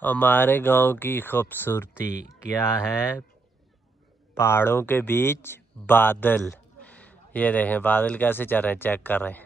हमारे गाँव की खूबसूरती क्या है? पहाड़ों के बीच बादल। ये देखें, बादल कैसे चल रहे हैं, चेक कर रहे हैं।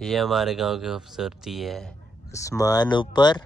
ये हमारे गाँव की खूबसूरती है। आसमान ऊपर,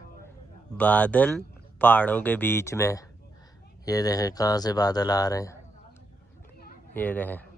बादल पहाड़ों के बीच में। ये देखें, कहाँ से बादल आ रहे हैं। ये देखें।